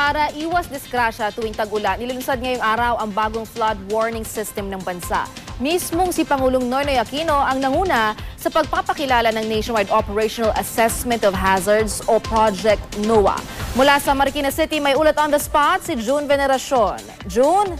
Para iwas disgrasya tuwing tag-ulan, nilunsad ngayong araw ang bagong flood warning system ng bansa. Mismong si Pangulong Noynoy Aquino ang nanguna sa pagpapakilala ng Nationwide Operational Assessment of Hazards o Project NOAA. Mula sa Marikina City, may ulat on the spot si June Veneracion. June?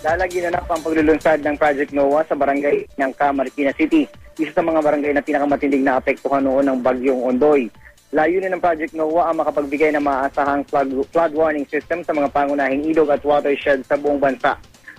Lalagyan na ang paglulunsad ng Project NOAA sa barangay ng Camarikina City. Isa sa mga barangay na pinakamatinding na apektuhan noon ng bagyong Ondoy. Layunin ng Project NOAA ang makapagbigay ng maaasahang flood, flood warning system sa mga pangunahing ilog at watershed sa buong bansa.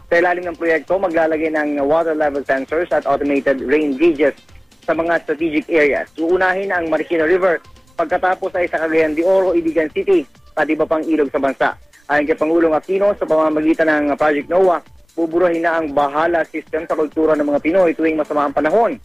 Sa ilalim ng proyekto, maglalagay ng water level sensors at automated rain gauges sa mga strategic areas. Uunahin ang Marikina River pagkatapos ay sa Cagayan de Oro, Ibigan City at iba pang ilog sa bansa. Ayon kay Pangulong Aquino, sa pamamagitan ng Project NOAA, buburahin na ang bahala system sa kultura ng mga Pinoy tuwing masama ang panahon.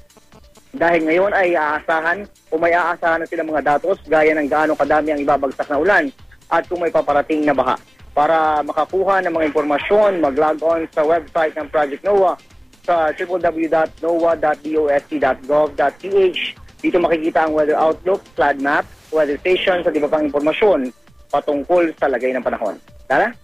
Dahil ngayon ay aasahan o may aasahan na silang mga datos gaya ng gaano kadami ang ibabagsak na ulan at kung may paparating na baha. Para makakuha ng mga impormasyon, mag-log on sa website ng Project NOAA sa www.noaa.dost.gov.ph. Dito makikita ang weather outlook, flood map, weather stations at iba pang impormasyon patungkol sa lagay ng panahon. Tara?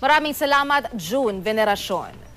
Maraming salamat, June Veneracion.